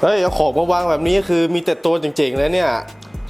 เฮ้ยเอาของมาวางแบบนี้คือมีแต่ตัวเจ๋งๆเลยเนี่ย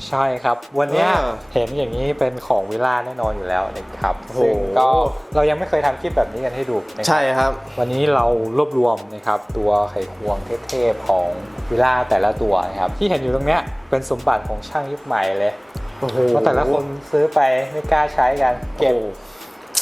ใช่ครับ วันเนี้ยอ่าเห็นอย่างนี้เป็นของวิลล่าแน่นอนอยู่แล้วนะครับโอ้โห ซึ่งก็เรายังไม่เคยทำคลิปแบบนี้กันให้ดูนะครับใช่ครับ วันนี้เรารวบรวมนะครับตัวไขควงเทพๆของวิลล่าแต่ละตัวนะครับที่เห็นอยู่ตรงเนี้ยเป็นสมบัติของช่างยุคใหม่เลยโอ้โห เพราะแต่ละคนซื้อไปไม่กล้าใช้กันเก็บโอ้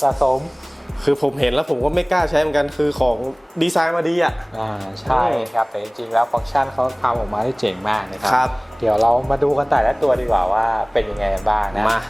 สะสม คือผมเห็นแล้วผมก็ไม่กล้าใช้เหมือนกันคือของดีไซน์มาดีอะ อ่าใช่ครับแต่จริงๆแล้วฟังก์ชันเขาทำออกมาได้เจ๋งมากนะครัครับ เดี๋ยวเรามาดูกันแต่ละตัวดีกว่าว่าเป็นยังไงกันบ้างนะมา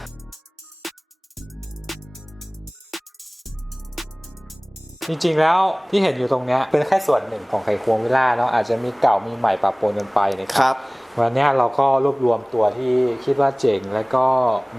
จริงๆแล้วที่เห็นอยู่ตรงเนี้ยเป็นแค่ส่วนหนึ่งของไขควงวิลล่าเนาะอาจจะมีเก่ามีใหม่ปรับปนกันไปนะคครับรับ วันเนี้ยเราก็รวบรวมตัวที่คิดว่าเจ๋งแล้วก็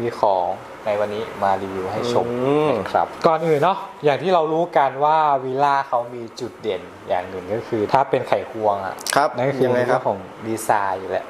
มีของในวันนี้มารีวิวให้ชมอืมนะครับ ก่อนอื่นเนาะอย่างที่เรารู้กันว่าวิลล่าเขามีจุดเด่นอย่างหนึ่งก็คือ ถ้าเป็นไขควงอะครับนั่นก็คือยังไงคเรื่รัอบงของดีไซน์อยู่แหละ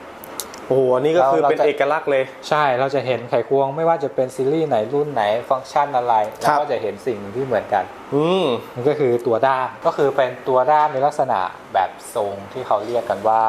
โอ้โหอันนี่ก็คือเราเป็นจะเอกลักษณ์เลยใช่เราจะเห็นไขควงไม่ว่าจะเป็นซีรีส์ไหนรุ่นไหนฟังก์ชันอะไรคเรารับก็จะเห็นสิ่งที่เหมือนกัน อืมมันก็คือตัวด้ามก็คือเป็นตัวด้ามในลักษณะแบบทรงที่เขาเรียกกันว่า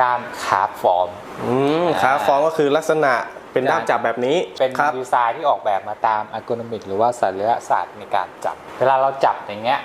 ด้ามคาร์ฟฟอร์มอืมอ่าขาฟองก็คือลักษณะเป็นด้ามจับแบบนี้ เป็นครับดีไซน์ที่ออกแบบมาตามอัลกอริทึมหรือว่าศัลยศาสตร์ในการจับ เวลาเราจับอย่างเงี้ย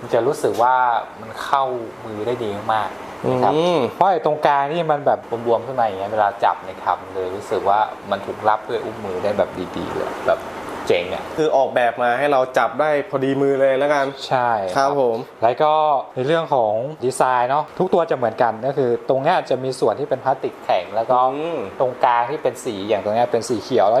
มันจะรู้สึกว่ามันเข้ามือได้ดีมากๆนะครับอืมเพราะไอ้ตรงกลางที่มันแบบบวมๆขึ้นมาอย่างเงี้ยเวลาจับเนะครับเลยรู้สึกว่ามันถูกรับด้วยอุ้งมือได้แบบดีๆเลยแบบเจ๋งอะคือออกแบบมาให้เราจับได้พอดีมือเลยแล้วกัน ใช่ครับผม แล้วก็ในเรื่องของดีไซน์เนาะทุกตัวจะเหมือนกันก็คือ ตรงเนี้ยจะมีส่วนที่เป็นพลาสติกแข็งแล้วก็อืมตรงกลางที่เป็นสีอย่างตรงเนี้ยเป็นสีเขียวแล้ว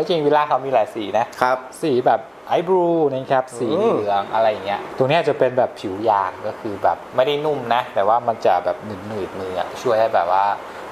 จริงๆวิลล่าเขามีหลายสีนะครับ สีแบบ ไอบรูนะครับสีอืมเหลืองอะไรอย่างเงี้ยตรงเนี้ยจะเป็นแบบผิวยางก็คือแบบไม่ได้นุ่มนะ แต่ว่ามันจะแบบหนืดหนืดๆมืออะช่วยให้แบบว่า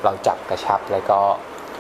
เราจับกระชับแล้วก็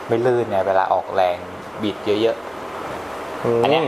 ไม่ลื่นเนี่ยเวลาออกแรงบิดเยอะๆอันเนี้ย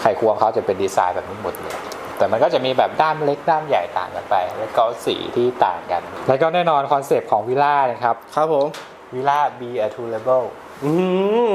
ไขควงเขาจะเป็นดีไซน์แบบนี้หมดเลยแต่มันก็จะมีแบบด้ามเล็กด้ามใหญ่ต่างกันไป แล้วก็สีที่ต่างกัน แล้วก็แน่นอนคอนเซปต์ของวิลล่านะครับ ครับผมวิลล่า be a tool level อื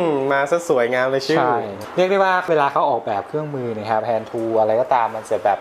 มมาซะสวยงามเลยชื่อใช่เรียกได้ว่าเวลาเขาออกแบบเครื่องมือนะครับแฮนทูอะไรก็ตามมันจะแบบ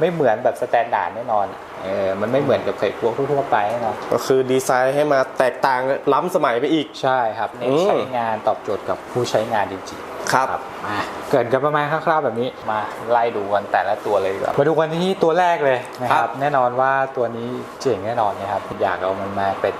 ไม่เหมือนแบบสแตนดาร์ดแน่นอนอะเออมันไม่เหมือนกับไขควงทั่วๆไปแน่นอนก็คือดีไซน์ให้มาแตกต่างล้ำสมัยไปอีกใช่ครับเน้นอืมใช้งานตอบโจทย์กับผู้ใช้งานจริงๆครับมาเกิดกันประมาณคร่าวๆแบบนี้มาไล่ดูกันแต่ละตัวเลยดีกว่ามาดูกันที่ตัวแรกเลยนะคครัรับบแน่นอนว่าตัวนี้เจ๋งแน่นอนนะครับ อยากเอามันมาเป็น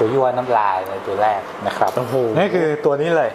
ตัวยั่วน้ำลายในตัวแรกนะครับโอ้โหนี่คือตัวนี้เลย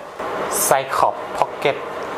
ไซคอปพ็อกเก็ต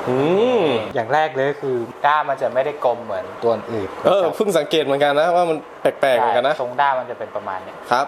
อืมอย่างแรกเลยคือด้ามมันจะไม่ได้กลมเหมือนตัวอื่นเออเพิ่งสังเกตเหมือนกันนะว่ามันแปลกๆเหมือนกันนะใช่ทรงด้ามมันจะเป็นประมาณเนี้ยครับ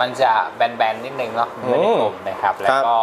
มันจะแบนๆนิดนึงเนาะมันไม่ได้กลมนะครับ แล้วก็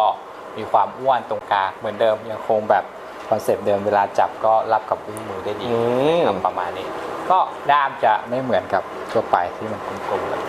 มีความอ้วนตรงกลางเหมือนเดิมยังคงแบบคอนเซปต์เดิมเวลาจับก็รับกับอุ้งมือได้ดีอืมครับประมาณนี้ ก็ด้ามจะไม่เหมือนกับทั่วไปที่มันกลมๆเลย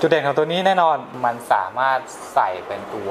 จุดเด่นของตัวนี้แน่นอนมันสามารถใส่เป็นตัว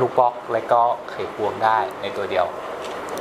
ลูกบล็อกและก็ไขควงได้ในตัวเดียว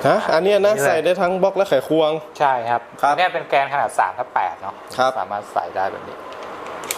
ฮะอันเนี้ยนะนี่เลยใส่ได้ทั้งบล็อกและไขควง ใช่ครับครับอันเนี้ยเป็นแกนขนาด3ทับ8เนาะครับ สามารถใส่ได้แบบนี้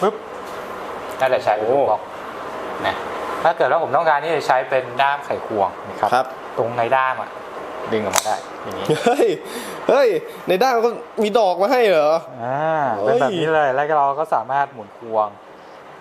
ปึ๊บน่าจะใช้เป็นลูกบล็อกนะถ้าเกิดว่าผมต้องการที่จะใช้เป็นด้ามไขควงนะครับ ครับ ตรงในด้ามอะดึงออกมาได้อย่างนี้เฮ้ยเฮ้ยในด้านก็มีดอกมาให้เหรออ่าเฮ้เป็นยแบบนี้เลยแล้วก็เราก็สามารถหมุนควง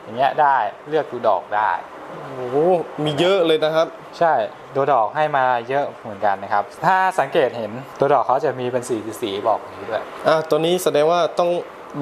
อย่างเงี้ยได้เลือกดูดอกได้ โอ้โหมีเยอะเลยนะครับ ใช่ตัวดอกให้มาเยอะเหมือนกันนะครับ ถ้าสังเกตเห็นตัวดอกเขาจะมีเป็นสีสีบอกอย่างนี้ด้วยอะตัวนี้แสดงว่าต้อง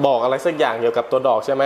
บอกอะไรสักอย่างเกี่ยวกับตัวดอกใช่ไหม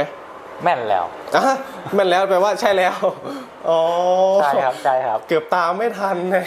แม่นแล้วอะแมันแล้วแปลว่าใช่แล้วอ๋อใช่ครับใช่ครับ เกือบตามไม่ทันแน่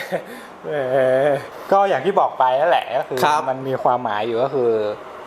แหมก็อย่างที่บอกไปนั่นแหละก็คือครับมันมีความหมายอยู่ก็คือ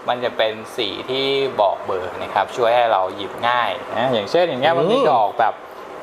มันจะเป็นสีที่บอกเบอร์นะครับ ช่วยให้เราหยิบง่ายนะอย่างเช่นอย่างเงี้ยมันมีดอกแบบ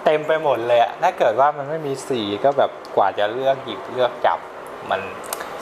เต็มไปหมดเลยอะถ้าเกิดว่ามันไม่มีสีก็แบบกว่าจะเลือกหยิบเลือกจับมัน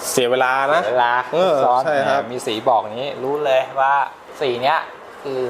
เสียเวลานะเสียเวลาเออซ้อนใช่ครับมีสีบอกอย่างนี้รู้เลยว่าสีเนี้ยคือ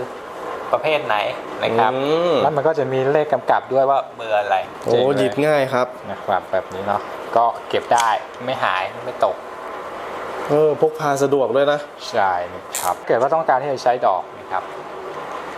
ประเภทไหนนะครับอืมแล้วมันก็จะมีเลขกำกับด้วยว่าเบอร์อะไรโอ้เจ๋งเลยหยิบง่ายครับนะครับแบบนี้เนาะก็เก็บได้ไม่หายไม่ตก เออพกพาสะดวกด้วยนะ ใช่นะครับ เกิดว่าต้องการที่จะใช้ดอกนะครับ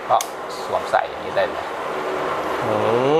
ก็สวมใส่อย่างนี้ได้เลยอื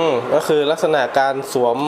มก็คือลักษณะการสวม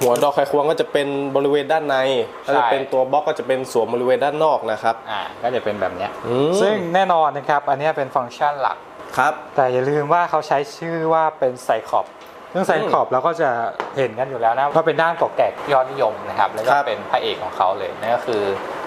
หัวดอกไขควงก็จะเป็นบริเวณด้านในถ้าจะเป็นตัวบล็อกก็จะเป็นสวมบริเวณด้านนอกนะครับ อ่า ก็จะเป็นแบบเนี้ยอืมซึ่งแน่นอนนะครับ อันเนี้ยเป็นฟังก์ชันหลัก ครับ แต่อย่าลืมว่าเขาใช้ชื่อว่าเป็นไซคอบซึ่งไซคอบเราก็จะเห็นกันอยู่แล้วนะว่าเป็นด้ามกอกแกกยอดนิยมนะครับ แล้วก็ครับ เป็นพระเอกของเขาเลยนั่นก็คือ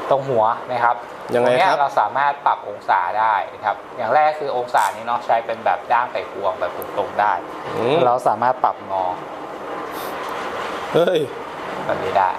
ตรงหัวนะครับยังไงตรเนี้ครับ เราสามารถปรับองศาได้นะครับ อย่างแรกคือองศานี้เนาะใช้เป็นแบบด้ามไขควงแบบตรงๆได้ อืมเราสามารถปรับงอเฮ้ย แบบนี้ได้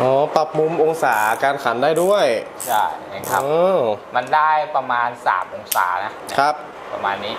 อ๋อ ปรับมุมองศาการขันได้ด้วยใช่นะครับ อ๋อมันได้ประมาณ 3 องศานะครับ ประมาณนี้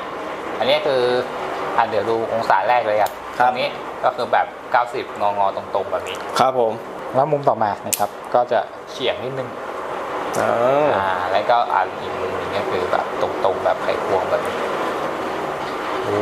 อันนี้คืออะเดี๋ยวดูองศาแรกเลยอะครัตบรงนี้ก็คือแบบ 90 งองอๆตรงๆแบบนี้ ครับผม แล้วมุมต่อมานะครับ ก็จะเฉียงนิดนึงอ่าอ่าแล้วก็อ่านอีกมุมหนึงก็คือแบบตรงๆแบบไขควงแบบนี้โอ้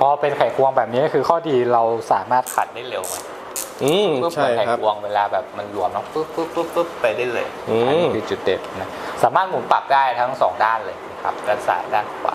พอเป็นไขควงแบบนี้ก็คือข้อดีเราสามารถขัดได้เร็วไงอืมปุ๊บเหใช่มือนไขครับควงเวลาแบบมันหลวมแล้วปุ๊บปุ๊บปุ๊บปุ๊บไปได้เลยอืมอันนี้คือจุดเด่นนะสามารถหมุนปรับได้ทั้งสองด้านเลยนะครับด้านซ้ายด้านขวา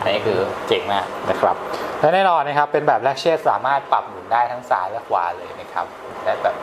อันนี้คือเจ๋งมากนะครับและแน่นอนนะครับเป็นแบบแรกเชสสามารถปรับหมุนได้ทั้งซ้ายและขวาเลยนะครับและแบบ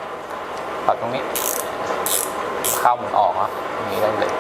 ปรับตรงนี้เข้าหมุนออกเนาะตรงนี้ได้เลย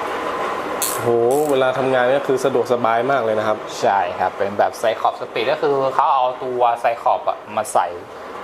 โหเวลาทำงานก็คือสะดวกสบายมากเลยนะครับ ใช่ครับเป็นแบบไซคอบสปีดก็คือเขาเอาตัวไซคอบอะมาใส่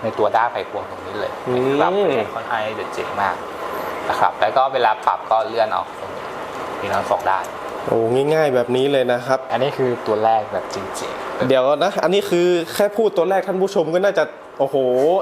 ในตัวด้ามไขควงตรงนี้เลยนะครับอืมเป็นค่อนข้างเด็ดเจ๋งมากนะครับ แล้วก็เวลาปรับก็เลื่อนออกตรงนี้มีทั้งสองด้านโอ้ง่ายๆแบบนี้เลยนะครับ อันนี้คือตัวแรกแบบจริงๆ เดี๋ยวนะ อันนี้คือแค่พูดตัวแรกท่านผู้ชมก็น่าจะโอ้โห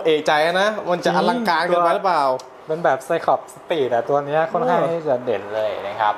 เอะใจนะ มันจะอลังการเกินไปหรือเปล่า เป็นแบบไซคอบสปีดแต่ตัวเนี้ยค่อนข้างเออที่จะเด่นเลยนะครับ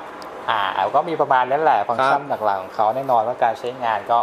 อ่าก็มีประมาณนั้นแหละฟังก์ชันครับหลักๆของเขาแน่นอนว่าการใช้งานก็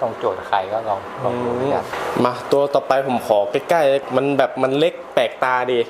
ตรงโจทย์ใครก็ลองลองดูกันมาตัวต่อไปผมขอใกล้ๆมันแบบมันเล็กแปลกตาดี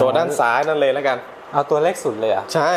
ตัวด้านซ้ายนั่นเลยแล้วกัน เอาตัวเล็กสุดเลยเหรอะใช่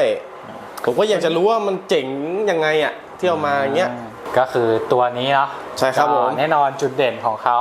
ผมก็อยากจะรู้ว่ามันเจ๋งยังไงอะที่เอามาอย่างเงี้ยก็คือตัวนี้เนาะใช่ครับผมก็แน่นอนจุดเด่นของเขา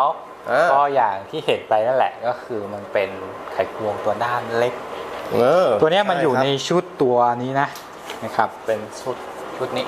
อ่าก็อย่างที่เห็นไปนั่นแหละก็คือมันเป็นไขควงตัวด้านเล็ก เออตัวเนี้ยมันอยู่ในช่ครับชุดตัวนี้นะนะครับ เป็นชุดชุดนี้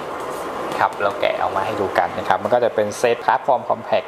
ครับเราแกะออกมาให้ดูกันนะครับ มันก็จะเป็นเซตพลาตฟอร์มคอมแพค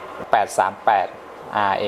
838 RA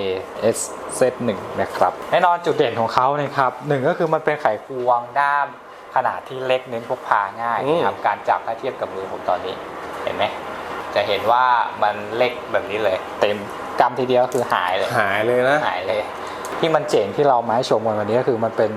S เซต1นะครับ แน่นอนจุดเด่นของเขานะครับหนึ่งก็คือมันเป็นไขควงด้ามขนาดที่เล็กเน้นพกพาง่ายนะครับการจับถ้าเทียบกับมือผมตอนนี้เห็นไหมจะเห็นว่ามันเล็กแบบนี้เลย เต็มกำทีเดียวก็คือหายเลย หายเลยนะหายเลย ที่มันเจ๋งที่เรามาให้ชมกันวันนี้ก็คือมันเป็น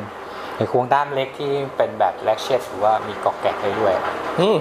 ไขควงด้ามเล็กที่เป็นแบบแลกเชตหรือว่ามีกอกแกะให้ด้วย อืม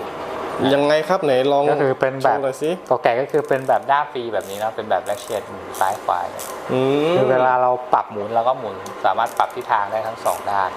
ยังไงครับไหนลองก็คือเป็นแบบโชว์หน่อยสิกอกแกะก็คือเป็นแบบด้ามฟรีแบบนี้เนอะเป็นแบบแลกเชตหมุนซ้ายขวาเนี่ยอืมคือเวลาเราปรับหมุนเราก็หมุนสามารถปรับทิศทางได้ทั้งสองด้าน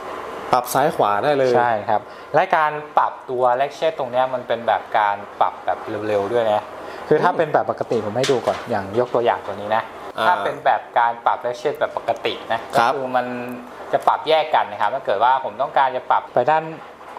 ปรับซ้ายขวาได้เลยใช่ครับและการปรับตัวแลกเชตตรงเนี้ยมันเป็นแบบการปรับแบบเร็วๆด้วยนะคือถ้าเป็นแบบปกติผมให้ดูก่อนอย่างยกตัวอย่างตัวนี้นะอ่าถ้าเป็นแบบการปรับแลกเชตแบบปกตินะคก็รับคือมัน จะปรับแยกกันนะครับ ถ้าเกิดว่าผมต้องการจะปรับไปด้าน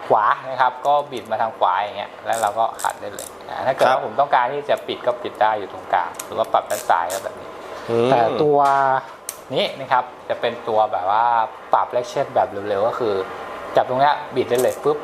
ขวานะครับ ก็บิดมาทางขวาอย่างเงี้ยแล้วเราก็ขัดได้เลยนะถ้าเกิดว่าผมต้องการที่จะปิดก็ปิดได้อยู่ตรงกลางหรือว่าปรับด้านซ้ายก็แบบนี้อืมแต่ตัวนี้นะครับจะเป็นตัวแบบว่าปรับเลคเชนแบบเร็วๆก็คือ จับตรงเนี้ยบิดได้เลยปุ๊บ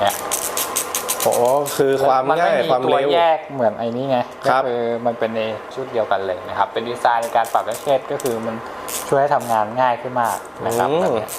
เนี่ย โอ้คือความนง่ายไม่มีความตัวเร็วแยกเหมือนไอ้นี้ไงคก็รับคือมันเป็นในชุดเดียวกันเลยนะครับ เป็นดีไซน์ในการปรับเลคเชนก็คือมันช่วยให้ทำงานง่ายขึ้นมากนะครับแบบเนี้ย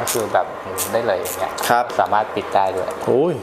ก็คือแบบหมุนได้เลยอย่างเงี้ยครับสามารถปิดได้ด้วยโอ้ย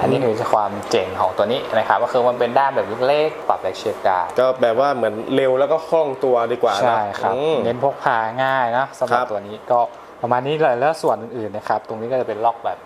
อันนี้คือความเจ๋งของตัวนี้นะครับ ก็คือมันเป็นด้านแบบเล็กๆปรับเลคเชนได้ก็แบบว่าเหมือนเร็วแล้วก็คล่องตัวดีกว่านะใช่ครับอืมเน้นพกพาง่ายนะสำหรัครับบตัวนี้ก็ประมาณนี้เลยแล้วส่วนอื่นๆนะครับ ตรงนี้ก็จะเป็นล็อกแบบ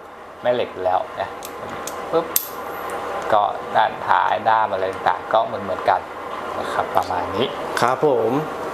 แม่เหล็กอยู่แล้วนะปุ๊บก็ด้านท้ายด้ามอะไรต่างๆก็เหมือนเหมือนๆกันนะครับประมาณนี้ครับผม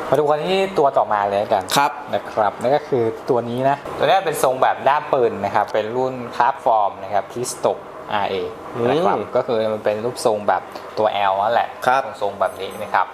มาดูกันที่ตัวต่อมาเลยกันครับนะครับนั่นก็คือตัวนี้นะตัวนี้เป็นทรงแบบด้ามปืนนะครับเป็นรุ่นคราฟฟอร์มนะครับคริสโต RA นะครับอืมก็คือมันเป็นรูปทรงแบบตัว L นั่นแหละครับทรงๆแบบนี้นะครับ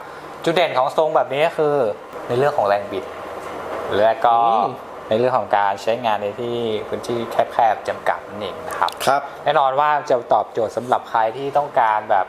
จุดเด่นของทรงแบบนี้ก็คือในเรื่องของแรงบิด และก็อืม ในเรื่องของการใช้งานในที่พื้นที่แคบๆจำกัดนั่นเองนะครับครับแน่นอนว่าจะตอบโจทย์สำหรับใครที่ต้องการแบบ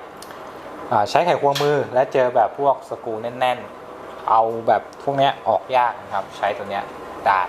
อ่าใช้ไขควงมือ และเจอแบบพวกสกรูแน่นๆ เอาแบบพวกเนี้ยออกยากนะครับ ใช้ตัวเนี้ยได้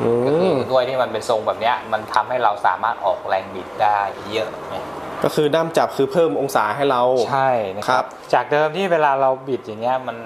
อืก็คือมด้วยที่มันเป็นทรงแบบเนี้ยมันทำให้เราสามารถออกแรงบิดได้เยอะไงก็คือด้ามจับคือเพิ่มองศาให้เราใช่นะคครัรับบจากเดิมที่เวลาเราบิดอย่างเงี้ยมัน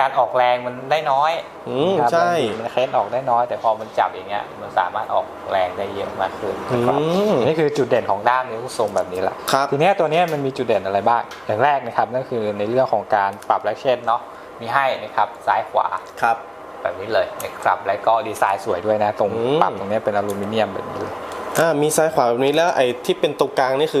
การออกแรงมันได้น้อยอืมนะครับใช่ มันเค้นออกได้น้อย แต่พอมันจับอย่างเงี้ย มันสามารถออกแรงได้เยอะมากขึ้นนะครับอืม นี่คือจุดเด่นของด้ามนิ้วทรงแบบนี้แหละ ครับ ทีเนี้ยตัวเนี้ยมันมีจุดเด่นอะไรบ้าง อย่างแรกนะครับนั่นคือในเรื่องของการปรับและเช่นเนาะ มีให้นะครับซ้ายขวาครับ แบบนี้เลยนะครับ แล้วก็ดีไซน์สวยด้วยนะ ตรงอืม ปรับตรงเนี้ยเป็นอลูมิเนียมแบบนี้เลยอ่ามีซ้ายขวาแบบนี้แล้วไอ้ที่เป็นตรงกลางนี่คื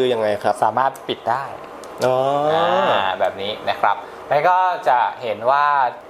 อยังไงครับ สามารถปิดได้อ๋อออ่าแบบนี้นะครับ แล้วก็จะเห็นว่า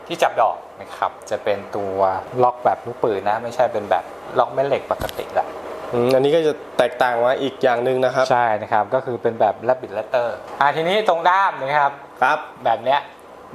ที่จับดอกนะครับ จะเป็นตัวล็อกแบบลูกปืนนะ ไม่ใช่เป็นแบบล็อกแม่เหล็กปกติละอืมอันนี้ก็จะแตกต่างมาอีกอย่างหนึ่งนะครับ ใช่นะครับ ก็คือเป็นแบบแลบบิดเลตเตอร์อ่าทีนี้ตรงด้ามนะครับ ครับแบบเนี้ย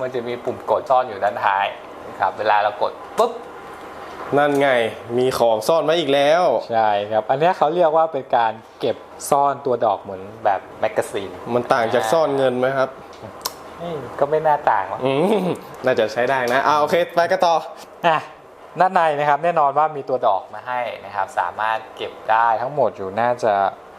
มันจะมีปุ่มกดซ่อนอยู่ด้านท้ายนะครับ เวลาเรากดปุ๊บ นั่นไงมีของซ่อนไว้อีกแล้ว ใช่ครับ อันเนี้ยเขาเรียกว่าเป็นการเก็บซ่อนตัวดอกเหมือนแบบแมกกาซีน มันต่างจากซ่อนเงินไหมครับนี่ ก็ไม่น่าต่างหรอกอืมน่าจะใช้ได้นะอ่าโอเค ไปกันต่ออะด้านในนะครับ แน่นอนว่ามีตัวดอกมาให้นะครับ สามารถเก็บได้ทั้งหมดอยู่น่าจะ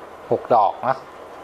6ดอกนะ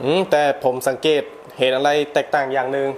อืมแต่ผมสังเกตเห็นอะไรแตกต่างอย่างหนึ่ง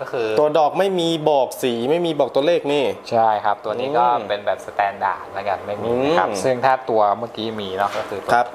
ก็คือ ตัวดอกไม่มีบอกสีไม่มีบอกตัวเลขนี่ใช่ครับ ตัวนี้ก็อืมเป็นแบบสแตนดาร์ดแล้วกันไม่มีนะครับอืมซึ่งถ้าตัวเมื่อกี้มีเนาะก็คือตัวครับ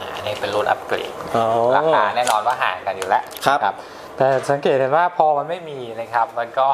อ่าอันนี้เป็นรุ่นอัปเกรดอ๋อราคาแน่นอนว่าห่างกันอยู่แล้วครับ แต่สังเกตเห็นว่าพอมันไม่มีนะครับ มันก็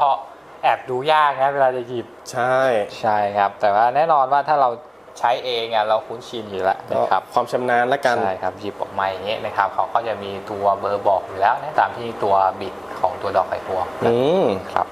แอบดูยากนะเวลาจะหยิบใช่ ใช่ครับ แต่ว่าแน่นอนว่าถ้าเราใช้เองอะเราคุ้นชินอยู่แล้วก็นะครับความชำนาญละกันใช่ครับหยิบออกมาอย่างเงี้ยนะครับเขาก็จะมีตัวเบอร์บอกอยู่แล้วนะตามที่ตัวบิดของตัวดอกไข่พวงอืมครับ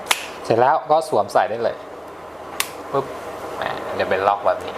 เสร็จแล้วก็สวมใส่ได้เลยปุ๊บอ่าเดี๋ยวเป็นล็อกแบบนี้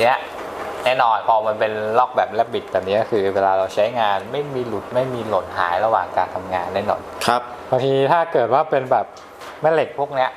เนี้ย แน่นอนพอมันเป็นล็อกแบบแลบบิดแบบนี้ก็คือ เวลาเราใช้งานไม่มีหลุดไม่มีหล่นหายระหว่างการทำงานแน่นอนครับบางทีถ้าเกิดว่าเป็นแบบแม่เหล็กพวกเนี้ย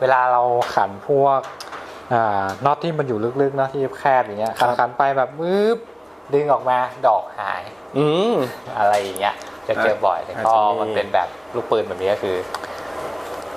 เวลาเราขันพวกอ่าน็อตที่มันอยู่ลึกๆเนาะที่แคบอย่างเงี้ยครัขันบขันไปแบบปึ๊บดึงออกมาดอกหาย อืมอะไรอย่างเงี้ยจะเจอบ่อยแต่อาจก็จะมีมันเป็นแบบลูกปืนแบบนี้ก็คือ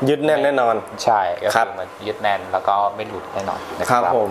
ยึดแน่นแน่นอน ใช่ก็ครัคืบอมันยึดแน่นแล้วก็ไม่หลุดแน่นอนนะคครัรับบผม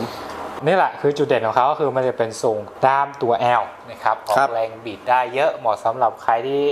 นี่แหละคือจุดเด่นของเขาก็คือมันจะเป็นทรงด้ามตัว L นะครับออครักบ แรงบิดได้เยอะเหมาะสำหรับใครที่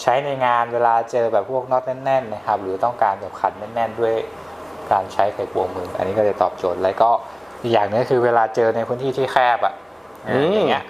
ใช้ในงานเวลาเจอแบบพวกน็อตแน่นๆนะครับหรือต้องการแบบขันแน่นๆด้วยการใช้ไขควงมือ อันนี้ก็จะตอบโจทย์แล้วก็อีกอย่างหนึงก็คือเวลาเจอในพื้นที่ที่แคบอะอืม อย่างเงี้ย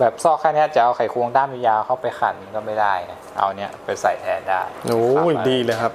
แบบซอกแค่เนี้ยจะเอาไขควงด้ามยาวๆเข้าไปขันก็ไม่ได้นะเอาเนี้ยไปใส่แทนได้โอ้ยครับ ดีเลยครับ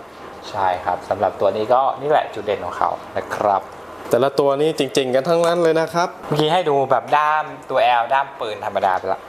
ใช่ครับสำหรับตัวนี้ก็นี่แหละจุดเด่นของเขานะครับ แต่ละตัวนี้จริง ๆ กันทั้งนั้นเลยนะครับ เมื่อกี้ให้ดูแบบด้ามตัว L ด้ามปืนธรรมดาไปละ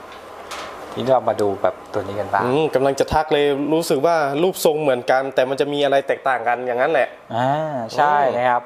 ทีนี้เรามาดูแบบตัวนี้กันบ้างอืมกำลังจะทักเลยรู้สึกว่ารูปทรงเหมือนกัน แต่มันจะมีอะไรแตกต่างกันอย่างนั้นแหละอ่าใช่นะครับ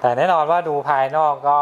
แต่แน่นอนว่าดูภายนอกก็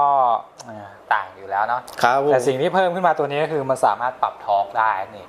อ่าต่างอยู่แล้วเนาะครับผมแต่สิ่งที่เพิ่มขึ้นมาตัวนี้ก็คือมันสามารถปรับทอร์กได้นี่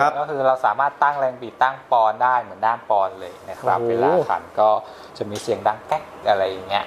ครับก็คือเราสามารถตั้งแรงบิดตั้งปอนด์ได้เหมือนด้ามปอนด์เลยนะครับโอ้โหเวลาขันก็จะมีเสียงดังแก๊กอะไรอย่างเงี้ย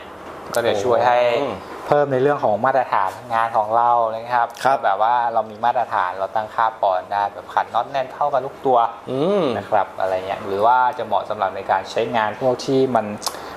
ก็จะช่วยให้อืมเพิ่มในเรื่องของมาตรฐานงานของเรานะครับครับแบบว่าเรามีมาตรฐานเราตั้งค่าปอนด์ได้แบบขันน็อตแน่นเท่ากันทุกตัวอืมนะครับอะไรเงี้ยหรือว่าจะเหมาะสำหรับในการใช้งานพวกที่มัน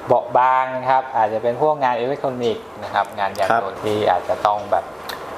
เบาบางนะครับ อาจจะเป็นพวกงานอิเล็กทรอนิกส์นะครับงานยานครับยนต์ที่อาจจะต้องแบบ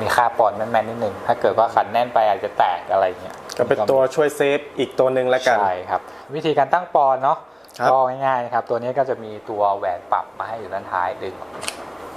มีค่าปอนด์แม่นๆนิดนึงถ้าเกิดว่าขันแน่นไปอาจจะแตกอะไรเงี้ยก็เป็นตัวช่วยเซฟอีกตัวหนึ่งแล้วกันใช่ครับวิธีการตั้งปอนด์เนาะครับ ก็ง่ายๆนะครับ ตัวนี้ก็จะมีตัวแหวนปรับมาให้อยู่ด้านท้ายดึงออก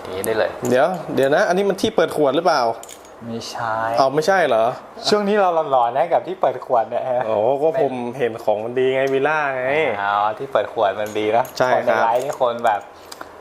อย่างนี้ได้เลย เดี๋ยวเดี๋ยวนะ อันนี้มันที่เปิดขวดหรือเปล่าไม่ใช่เอาไม่ใช่เหรอ ช่วงนี้เราหลอนๆนะกับที่เปิดขวดเนี่ยฮะโอ้ก็ผมเห็นของมันดีไงวิลล่าไงอ๋อที่เปิดขวดมันดีนะใช่คนในครับไลฟ์นี่คนแบบ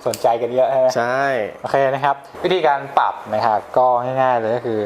สนใจกันเยอะใช่ไหมใช่โอเคนะครับ วิธีการปรับนะครับก็ง่ายๆเลยก็คือ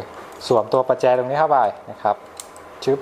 สวมตัวประแจตรงนี้เข้าไปนะครับชึบ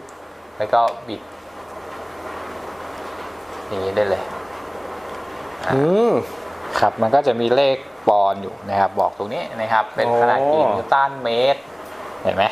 แล้วก็บิด อย่างนี้ได้เลยอืมครับมันก็จะมีเลขปอนด์อยู่นะครับ บอกตรงนี้นะครับ เป็นขนาดกี่โอ้นิวตันเมตร เห็นไหม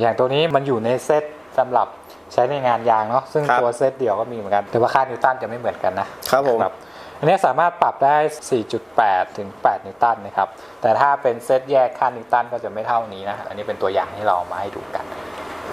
อย่างตัวนี้มันอยู่ในเซตสำหรับใช้ในงานยางเนาะซึ่งตัวเซตเดียวก็มีเหมือนกันแต่ว่าค่านิวตันจะไม่เหมือนกันนะครับผมครับอันนี้สามารถปรับได้ 4.8 ถึง 8 นิวตันนะครับ แต่ถ้าเป็นเซตแยกค่านิวตันก็จะไม่เท่านี้นะ อันนี้เป็นตัวอย่างที่เราเอามาให้ดูกัน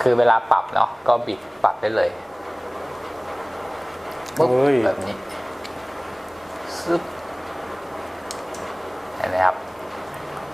คือเวลาปรับเนาะก็บิดปรับได้เลย ปุ๊บเฮ้ยแบบนี้ซึบเห็นไหมครับ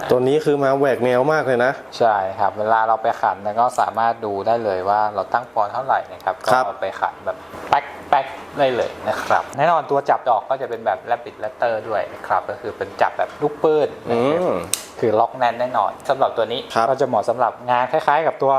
ตัวนี้คือมาแหวกแนวมากเลยนะ ใช่ครับ เวลาเราไปขันแล้วก็สามารถดูได้เลยว่าเราตั้งปอนด์เท่าไหร่นะครับก็ครับเอาไปขันแบบแป๊กแป๊กได้เลยนะครับ แน่นอนตัวจับดอกก็จะเป็นแบบ Rapid Letter ด้วยนะครับ ก็คือเป็นจับแบบลูกปืนอืมคือล็อกแน่นแน่นอนสำหรับตัวนี้ครับก็จะเหมาะสำหรับงานคล้าย ๆ กับตัว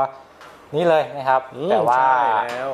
นี้เลยนะครับอืมแต่ว่าใช่แล้ว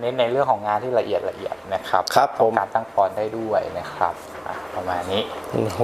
เน้นในเรื่องของงานที่ละเอียดละเอียดนะครับครับผมการตั้งปอนได้ด้วยนะครับอะประมาณนี้โอ้โห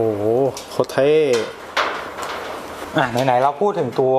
โคตรเท่อะไหนๆเราพูดถึงตัว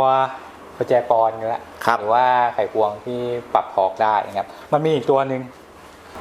ประแจปอนกันแล้วครับหรือว่าไขควงที่ปรับทอร์กได้นะครับ มันมีอีกตัวหนึ่ง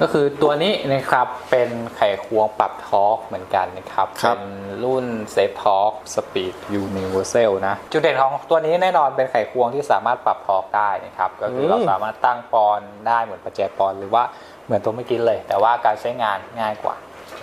ก็คือตัวนี้นะครับเป็นไขควงปรับทอร์กเหมือนกันนะครับครับเป็นรุ่นเซฟทอร์กสปีดยูนิเวอร์แซลนะจุดเด่นของตัวนี้แน่นอนเป็นไขควงที่สามารถปรับทอร์กได้นะครับก็คือเราสามารถตั้งปอนได้เหมือนประแจปอนหรือว่าเหมือนตัวเมื่อกี้เลย แต่ว่าการใช้งานง่ายกว่า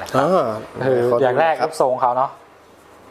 นะครับอ่าคือขดูอย่างแรกครัรูบปทรงเขาเนาะ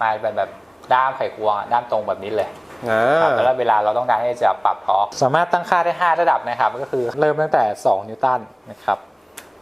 มาเป็นแบบด้ามไขควงอะด้ามตรงแบบนี้เลยอ่าครับแล้วเวลาเราต้องการที่จะปรับทอร์กสามารถตั้งค่าได้ 5 ระดับนะครับ ก็คือเริ่มตั้งแต่ 2 นิวตันนะครับ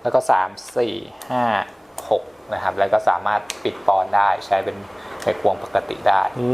แล้วก็ 3 4 5 6 นะครับ แล้วก็สามารถปิดปอนด์ได้ใช้เป็นไขควงปกติได้อื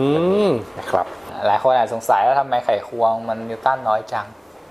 มนะครับหลายคนอาจสงสัยว่าทำไมไขควงมันนิวตันน้อยจัง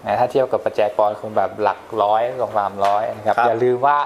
นะถ้าเทียบกับประแจปอนด์คงแบบหลักร้อยสองสามร้อยนะครับครับอย่าลืมว่า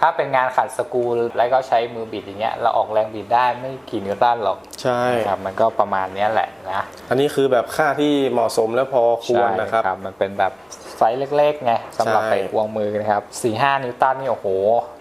ถ้าเป็นงานขัดสกรูแล้วก็ใช้มือบิดอย่างเงี้ยเราออกแรงบิดได้ไม่กี่นิวตันหรอก ใช่นะครับมันก็ประมาณเนี้ยแหละนะ อันนี้คือแบบค่าที่เหมาะสมและพอควรนะครับใช่มันเป็นแบบ ไซส์เล็กๆไงสำหรับใช่ไขควงมือนะครับสี่ห้านิวตันนี่โอ้โห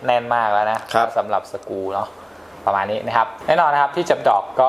แน่นมากแล้วนะครับสำหรับสกรูเนาะประมาณนี้นะครับ แน่นอนนะครับที่จับดอกก็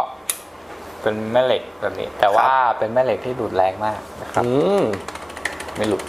เป็นแม่เหล็กแบบนี้ แต่ว่าเป็นแม่เหล็กที่ดูดแรงมากนะครับอืมไม่หลุด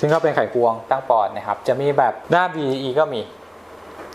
ซึ่งก็เป็นไขควงตั้งปอนด์นะครับ จะมีแบบด้าม BE ก็มี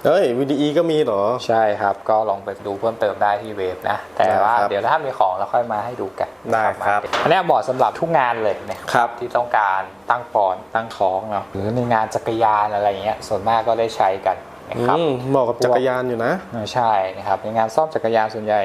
เอ้ย VDE ก็มีเหรอ ใช่ครับ ก็ลองไปดูเพิ่มเติมได้ที่เว็บนะ แต่ว่าได้ครับเดี๋ยวถ้ามีของเราค่อยมาให้ดูกัน ได้ครับอันนี้เหมาะสำหรับทุกงานเลยนะครับครับที่ต้องการตั้งปอนด์ตั้งท้องเนาะหรือในงานจักรยานอะไรอย่างเงี้ยส่วนมากก็ได้ใช้กันนะครับอืมเหมาะกับจักรยานอยู่นะอ่าใช่นะครับในงานซ่อมจักรยานส่วนใหญ่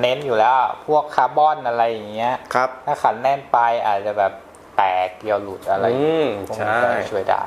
เน้นอยู่แล้วพวกคาร์บอนอะไรอย่างเงี้ยครับถ้าขันแน่นไปอาจจะแบบแตกเกลียวหลุดอะไรอืมพวกใช่นี้ก็ช่วยได้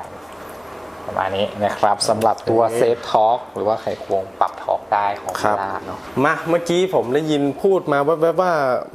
ประมาณนี้นะครับสำหรับตัวโอเคเซฟทอร์กหรือว่าไขควงปรับทอร์กได้ของครับเวลาเนาะมาเมื่อกี้ผมได้ยินพูดมาแวบๆว่า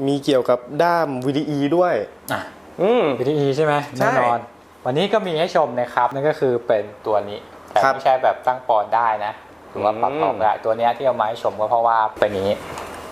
มีเกี่ยวกับด้าม VDE ด้วยอะ อืมวิธีใช่ไหมใช่แน่นอน วันนี้ก็มีให้ชมนะครับ นั่นก็คือเป็นตัวนี้ แต่ครับไม่ใช่แบบตั้งปอนด์ได้นะหรือว่าปรับทอร์กได้ตัวเนี้ยที่เอามาให้ชมก็เพราะว่าเป็นอย่างนี้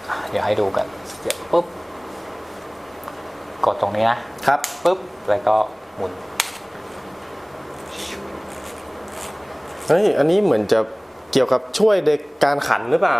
อะเดี๋ยวให้ดูกันเดี๋ยวปุ๊บกดตรงนี้นะครับปุ๊บแล้วก็หมุน เฮ้ยอันนี้เหมือนจะเกี่ยวกับช่วยในการขันหรือเปล่า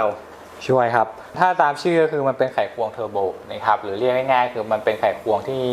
ช่วยครับ ถ้าตามชื่อก็คือมันเป็นไขควงเทอร์โบนะครับหรือเรียกง่ายๆคือมันเป็นไขควงที่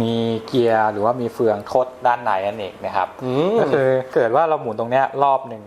มีเกียร์หรือว่ามีเฟืองทดด้านในนั่นเองนะครับอืม ก็คือเกิดว่าเราหมุนตรงเนี้ยรอบหนึ่ง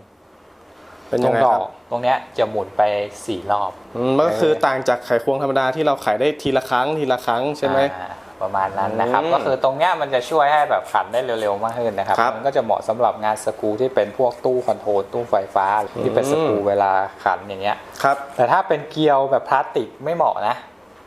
เป็นตยัรงงไงดคอรับกตรงเนี้ยจะหมุนไปสี่รอบ อืมมันก็คือต่างจากไขควงธรรมดาที่เราขายได้ทีละครั้งทีละครั้งใช่ไหม อ่า ประมาณนั้นนะครับอืมก็คือตรงเนี้ยมันจะช่วยให้แบบขันได้เร็วๆมากขึ้นนะครับครับมันก็จะเหมาะสำหรับงานสกรูที่เป็นพวกตู้คอนโทรลตู้ไฟฟ้าที่เป็นสกรูอืมเวลาขันอย่างเงี้ยครับแต่ถ้าเป็นเกลียวแบบพลาสติกไม่เหมาะนะ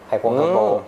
ไขควงเทอร์โบอืม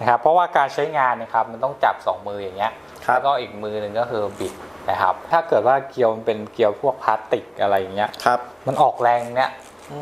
นะครับเพราะว่าการใช้งานนะครับมันต้องจับ 2 มืออย่างเงี้ยครับแล้วก็อีกมือหนึ่งก็คือบิดนะครับถ้าเกิดว่าเกลียวมันเป็นเกลียวพวกพลาสติกอะไรอย่างเงี้ยครับมันออกแรงเนี้ย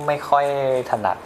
ไม่ค่อยถนัด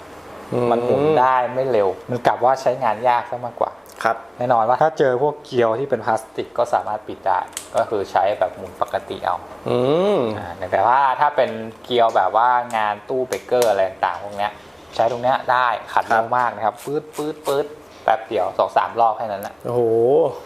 มันหมุนได้ไม่เร็ว มันกลับว่าใช้งานยากซะมากกว่า ครับแน่นอนว่าถ้าเจอพวกเกลียวที่เป็นพลาสติกก็สามารถปิดได้ ก็คือใช้แบบหมุนปกติเอาอืมอ่าแต่ว่าถ้าเป็นเกลียวแบบว่างานตู้เบเกอร์อะไรต่างๆพวกเนี้ย ใช้ตรงเนี้ยได้ขัดครัเร็บวมากนะครับปื๊ดปื๊ดปื๊ดแป๊บเดียวสองสามรอบแค่นั้นแหละโอ้โห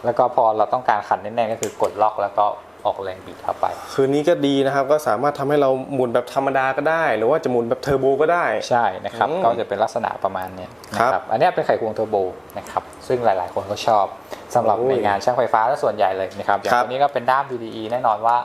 แล้วก็พอเราต้องการขัดแน่นๆก็คือกดล็อกแล้วก็ ออกแรงบิดเข้าไป คืนนี้ก็ดีนะครับก็สามารถทำให้เราหมุนแบบธรรมดาก็ได้ หรือว่าจะหมุนแบบเทอร์โบก็ได้ใช่นะครับอืมก็จะเป็นลักษณะประมาณเนี้ยนะครับอันเนี้ยเป็นไขควงเทอร์โบนะครับซึ่งหลาย ๆ คนก็ชอบสำหรับโอ้ยในงานช่างไฟฟ้าส่วนใหญ่เลยนะครับอย่างครับตัวนี้ก็เป็นด้าม VDE แน่นอนว่า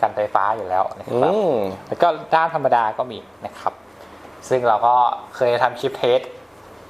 กันไฟฟ้าอยู่แล้วนะอืครับมแล้วก็ด้ามธรรมดาก็มีนะครับซึ่งเราก็เคยทำคลิปเทส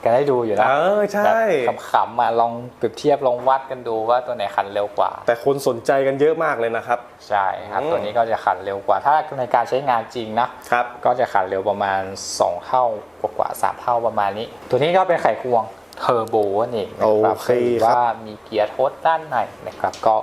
กันให้ดูอยู่นะเออใช่แบบขำๆมาลองเปรียบเทียบลองวัดกันดูว่าตัวไหนขันเร็วกว่า แต่คนสนใจกันเยอะมากเลยนะครับ ใช่ครับอืมตัวนี้ก็จะขันเร็วกว่า ถ้าในการใช้งานจริงนะครับก็จะขันเร็วประมาณ 2 เท่ากว่ากว่า3เท่าประมาณนี้ ตัวนี้ก็เป็นไขควงเทอร์โบนั่นเองนะครับโอเคหรือครับว่ามีเกียร์ทดด้านในนะครับ ก็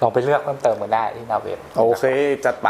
ลองไปเลือกเพิ่มเติมกันได้ที่หนาเว็บโอเค จัดไป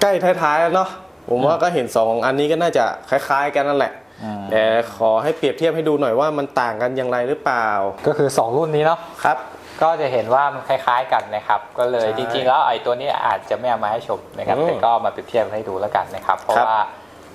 ใกล้ท้ายๆแล้วเนาะผมว่าก็เห็นสองอันนี้ก็น่าจะคล้าย ๆ กันนั่นแหละอืม แต่ขอให้เปรียบเทียบให้ดูหน่อยว่ามันต่างกันอย่างไรหรือเปล่า ก็คือ 2 รุ่นนี้เนาะครับ ก็จะเห็นว่ามันคล้าย ๆ กันนะครับ ก็เลยใช่จริงๆแล้วไอ้ตัวนี้อาจจะไม่เอามาให้ชมนะครับอืมแต่ก็มาเปรียบเทียบให้ดูแล้วกันนะครับ เพราะครับว่า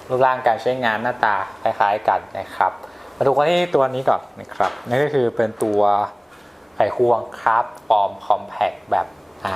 รูปร่างการใช้งานหน้าตาคล้าย ๆ กันนะครับมาดูกันที่ตัวนี้ก่อนนะครับนั่นก็คือเป็นตัวไขควงครับฟอร์มคอมแพคแบบ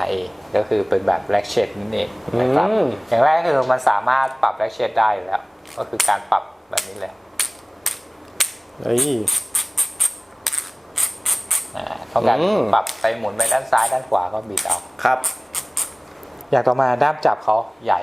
RA ก็คือเป็นแบบแร็กเชดนั่นเองนะครับอืมอย่างแรกคือมันสามารถปรับแร็กเชดได้อยู่แล้ว ก็คือการปรับแบบนี้เลย เฮ้ย อ่าต้องการอืม ปรับไปหมุนไปด้านซ้ายด้านขวาก็บิดเอา ครับ อย่างต่อมาด้ามจับเขาใหญ่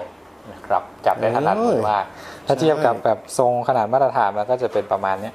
นะครับจับได้ถนัดมือมากถ้าเทียบกับแบบทรงขนาดมาตรฐานมันก็จะเป็นประมาณเนี้ย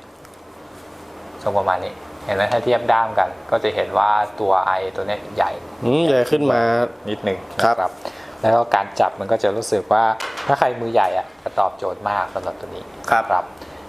ทรงประมาณนี้ เห็นไหมถ้าเทียบด้ามกัน ก็จะเห็นว่าตัวไอตัวเนี้ยใหญ่อืมใหญ่ขึ้นมา นิดหนึ่งครับ นะแล้วก็การจับมันก็จะรู้สึกว่าถ้าใครมือใหญ่อะจะตอบโจทย์มากสำหรับตัวนี้ครับ ครับ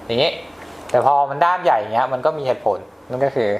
อย่างนี้ แต่พอมันด้ามใหญ่อย่างเงี้ย มันก็มีเหตุผลนั่นก็คือ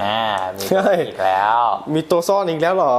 อ่ามีตัวอีกแล้ว มีตัวซ่อนอีกแล้วเหรอ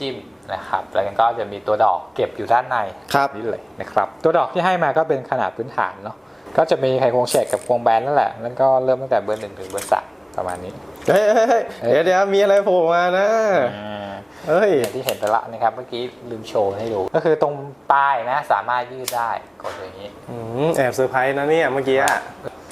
จิ้มนะครับ แล้วก็จะมีตัวดอกเก็บอยู่ด้านในครับนี่เลยนะครับ ตัวดอกที่ให้มาก็เป็นขนาดพื้นฐานเนาะก็จะมีไขควงแฉกกับควงแบนนั่นแหละ แล้วก็เริ่มตั้งแต่เบอร์หนึ่งถึงเบอร์สามประมาณนี้เฮ้ยเฮ้ยเฮ้ยเดี๋ยวเดี๋ยวมีอะไรโผล่มานะอ่าเฮ้ยอย่างที่เห็นไปละนะครับเมื่อกี้ลืมโชว์ให้ดู ก็คือตรงปลายนะ สามารถยืดได้กดอย่างนี้อืมแอบเซอร์ไพรส์นะเนี่ยเมื่อกี้อะ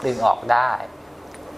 ดึงออกได้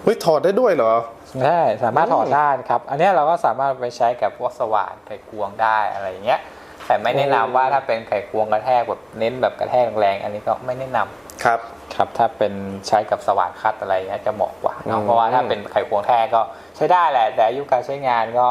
เฮ้ยถอดได้ด้วยเหรอใช่สามารถอืมถอดได้นะครับ อันเนี้ยเราก็สามารถไปใช้กับพวกสว่านไขควงได้อะไรอย่างเงี้ยแต่ไม่แนะนำว่าถ้าเป็นไขควงกระแทกแบบเน้นแบบกระแทกแรงๆอันนี้ก็ไม่แนะนำครับครับถ้าเป็นใช้กับสว่านคัดอะไรเงี้ยจะเหมาะกว่าอืเนาะมเพราะว่าถ้าเป็นไขควงแท้ก็ใช้ได้แหละ แต่อายุการใช้งานก็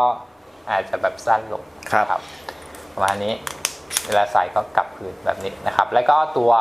อาจจะแบบสั้นลงครับประมาณนี้เวลาใส่ก็กลับคืนแบบนี้นะครับ แล้วก็ตัว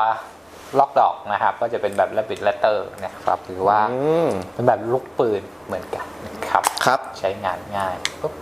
ล็อกดอกนะครับ ก็จะเป็นแบบ rapid letter นะครับหรือว่าอืมเป็นแบบลูกปืนเหมือนกันนะครับครับ ใช้งานง่ายปุ๊บ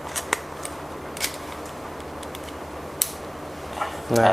นะ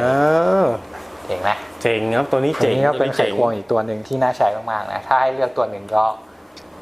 เจ๋งไหมเจ๋งครับตัวนี้อันเจ๋งนี้ก็เป็นไขจ๋งควงอีกตัวหนึ่งที่น่าใช้มากๆนะถ้าให้เลือกตัวหนึ่งก็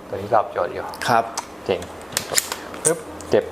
ตัวนี้ตอบโจทย์อยู่ครับ เจ๋งปึ๊บเจ็บ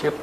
ชึบ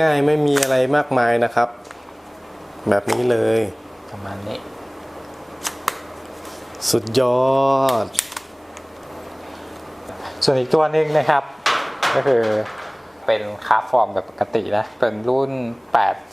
ง่ายๆไม่มีอะไรมากมายนะครับ แบบนี้เลย ประมาณนี้ สุดยอด ส่วนอีกตัวหนึ่งนะครับ ก็คือเป็นคาร์ฟอร์มแบบปกตินะ เป็นรุ่น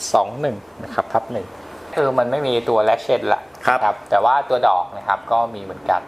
821 นะครับทับหนึ่งคือมันไม่มีตัวแลชเชนละครับนะแต่ว่าตัวดอกนะครับก็มีเหมือนกัน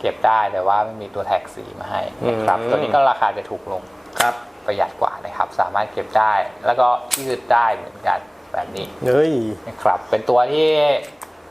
เก็บได้แต่ว่าไม่มีตัวแท็กสีมาให้นะครับอืมตัวนี้ก็ราคาจะถูกลงครับ ประหยัดกว่านะครับ สามารถเก็บได้ แล้วก็ยืดได้เหมือนกันแบบนี้เฮ้ยนะครับ เป็นตัวที่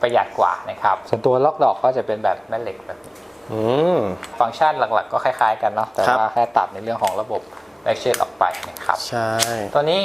ประหยัดกว่านะครับส่วนตัวล็อกดอกก็จะเป็นแบบแม่เหล็กแบบนี้อืมฟังก์ชันหลักๆ ก็คล้ายๆ กันเนาะแต่ครับว่าแค่ตัดในเรื่องของระบบแลกเชนออกไปนะครับ ใช่ ตัวนี้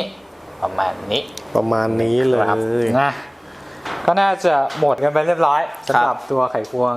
ประมาณนี้ ประมาณนี้เลครับยนะก็น่าจะหมดกันไปเรียบร้อยสำหรับตัวไขควง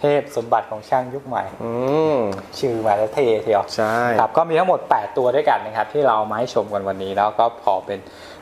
เทพสมบัติของช่างยุคใหม่อืมชื่อมาแล้วเท่เทียวใช่ครับก็มีทั้งหมด 8 ตัวด้วยกันนะครับ ที่เราเอามาให้ชมกันวันนี้แล้วก็พอเป็น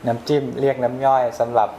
น้ำจิ้มเรียกน้ำย่อยสำหรับ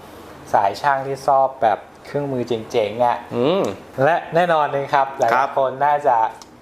สายช่างที่ชอบแบบเครื่องมือเจ๋งๆอะอืมและแน่นอนเลยครับหลาครัยบๆคนน่าจะ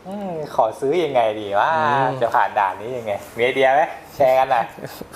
อมขอซื้อยังไงดีว่าอืมจะผ่านด่านนี้ยังไงมีไอเดียไหม แชร์กันหน่อย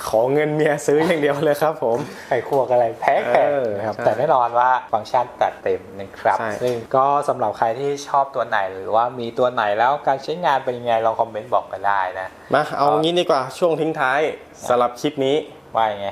ขอเงินเมียซื้ออย่างเดียวเลยครับผมไข่ควงอะไรแพงเออๆนะครับใช่แต่แน่นอนว่าฟังก์ชันตัดเต็มนะครับใช่ซึ่งก็สำหรับใครที่ชอบตัวไหนหรือว่ามีตัวไหนแล้วการใช้งานเป็นยังไงลองคอมเมนต์บอกกันได้นะมาเอางี้ดีกว่าช่วงทิ้งท้ายสำหรับคลิปนี้ว่ายังไง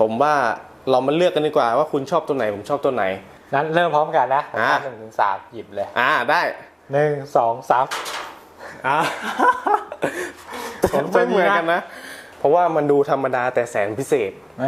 ผมว่าเรามาเลือกกันดีกว่าว่าคุณชอบตัวไหนผมชอบตัวไหนนั้นเริ่มพร้อมกันนะผมอ่านับหนึ่งถึงสามหยิบเลย อ่าได้หนึ่งสองสามอ่าผมไม่เหมือนกันนะ เพราะว่ามันดูธรรมดาแต่แสนพิเศษ เอ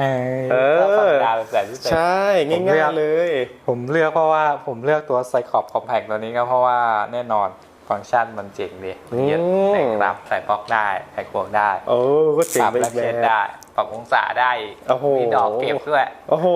เออก็ธรรมดาแบบแบบพิเศษ ใช่ผมเลืง่าอยกๆเลย ผมเลือกเพราะว่าผมเลือกตัวไซคอบคอมแพคตัวนี้ก็เพราะว่าแน่นอนฟังก์ชันมันเจ๋งดีอืมเยอะนะครับใส่บล็อกได้ใส่ควงได้ โอ้ก็เจ๋งปรับไปแลอีกกแบเชนบได้ ปรับองศาได้ โอ้โห มีดอกเก็บด้วย โอ้โห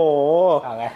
เอาไง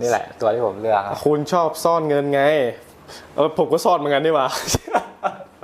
นี่แหละ ตัวที่ผมเลือกครับ คุณชอบซ่อนเงินไง เออผมก็ซ่อนเหมือนกันนี่หว่า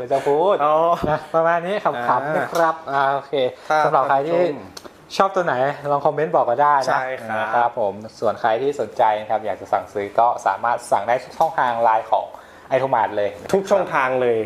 เป็นจะพูดอ๋อ นะประมาณนี้ขอ่าำๆนะครับอ่าโอเคถ้าสำหรับใครที่ท่านผู้ชมชอบตัวไหนลองคอมเมนต์บอกก็ได้นะใช่ครับ นะครับผมส่วนใครที่สนใจนะครับอยากจะสั่งซื้อก็สามารถสั่งได้ทุกช่องทางไลน์ของไอโทมาดเลย ทุกช่องทางเลย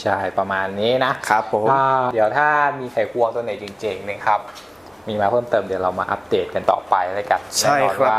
ใช่ประมาณนี้นะ ครับผม อ่าเดี๋ยวถ้ามีไขควงตัวไหนจริงๆนะครับ มีมาเพิ่มเติมเดี๋ยวเรามาอัปเดตกันต่อไปแล้วกันใช่แน่นอนครับว่า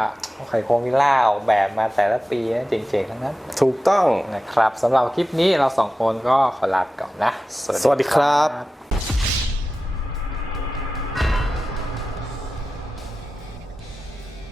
ไข่ควงวิลล่าออกแบบมาแต่ละปีนะเจ๋งๆทั้งนั้น ถูกต้องนะครับสำหรับคลิปนี้เราสองคนก็ขอลาไปก่อนนะ สวัสดีครับบ